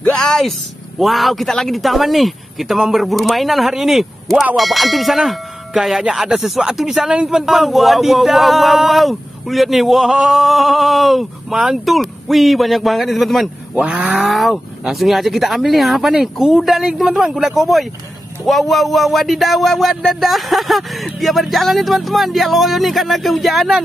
Guys, wow kita lagi di taman nih. Kita mau berburu mainan hari ini. Wow, apaan tuh di sana? Kayaknya ada sesuatu di sana nih teman-teman. Ah, wow, Wadidaw. wow, wow, wow, Lihat nih, wow, mantul. Wih, banyak banget nih teman-teman. Wow, langsung aja kita ambil nih apa nih? Kuda nih teman-teman, kuda koboi. Wow, wow, wow, wadidaw, wadidaw. Dia berjalan nih teman-teman. Dia loyo nih karena kehujanan.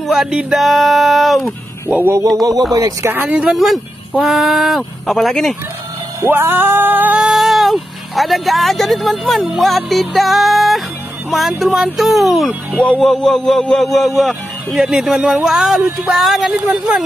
Wadidaw. Wow, wow, wow, wow, wow, banyak sekali nih teman-teman. Wow, apalagi nih? Wow, ada gajah nih teman-teman. Wadidaw, mantul mantul. Wow, wow, wow, wow, wow, wow, wow. Lihat nih teman-teman. Wow, lucu banget nih teman-teman.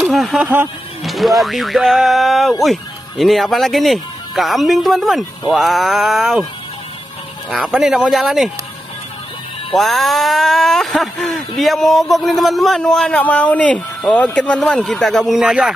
Wadidaw. Wih, ini apa lagi nih? Kambing teman-teman. Wow. Apa nih? Tidak mau jalan nih. Wah, dia mogok nih teman-teman. Wah, nggak mau nih. Oke teman-teman, kita gabungin aja.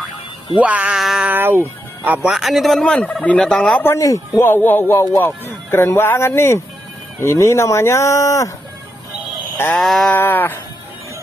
Wow, apaan nih teman-teman? Binatang apa nih? Wow, wow, wow, wow, keren banget nih. Ini namanya ah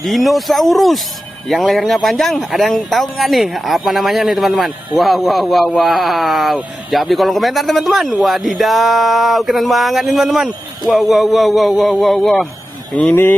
dinosaurus yang lehernya panjang. Ada yang tahu nggak nih apa namanya nih teman-teman? Wow, wow, wow, wow. Jawab di kolom komentar teman-teman. Wadidaw, keren banget nih teman-teman. Wow, wow, wow, wow, wow, wow, wow. Ini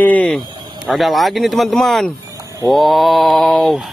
ada lagi nih teman-teman. Wow.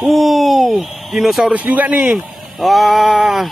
Uh, dinosaurus juga nih. Wah,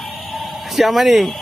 siapa nih?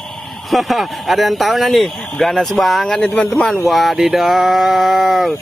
ada yang tahu nih? Ganas banget nih teman-teman. Wadidaw.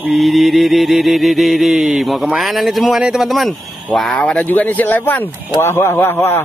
Widih, mau ke mana nih semua nih teman-teman? Wow, ada juga nih si Levan. Wah, wah, wah, wah.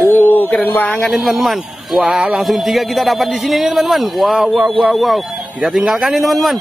Uh, keren banget nih teman-teman. Wah, langsung tiga kita dapat di sini nih teman-teman. Wow, wow, wow, wow. Kita tinggalkan nih teman-teman.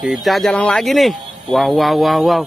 Kita jalan lagi nih. Wow, wow, wow, wow.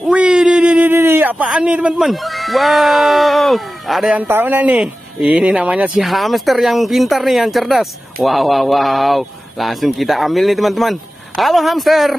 Wih, di, di, di, di, apaan nih teman-teman? Wow, ada yang tahu nggak nih? Ini namanya si hamster yang pintar nih, yang cerdas. Wow, wow, wow. Langsung kita ambil nih teman-teman. Halo hamster.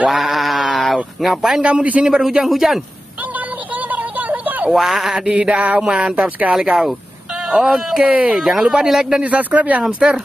Wow, ngapain kamu di sini berhujan-hujan? Wadidaw, mantap sekali kau. Oke, jangan lupa di like dan di subscribe ya hamster.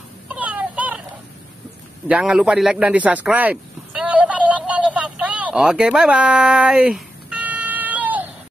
Jangan lupa di like dan di subscribe. Oke, bye bye.